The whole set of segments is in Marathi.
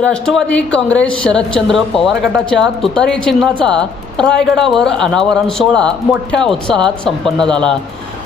राष्ट्रवादी काँग्रेस शरदचंद्र पवार गटाच्या तुतारी चिन्हाचा रायगडावर अनावरण सोहळा मोठ्या उत्साहात संपन्न झाला.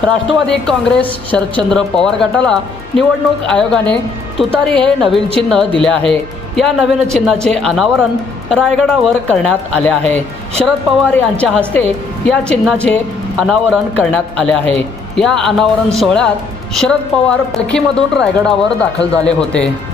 राष्ट्रवादी काँग्रेस शरदचंद्र पवार गटाला निवडणूक आयोगाने तुतारी हे नवीन चिन्ह दिले आहे. या नवीन चिन्हाचे अनावरण रायगडावर करण्यात आले आहे. शरद पवार यांच्या हस्ते या चिन्हाचे अनावरण करण्यात आले आहे. या अनावरण सोहळ्यात शरद पवार पालखीमधून रायगडावर दाखल झाले होते.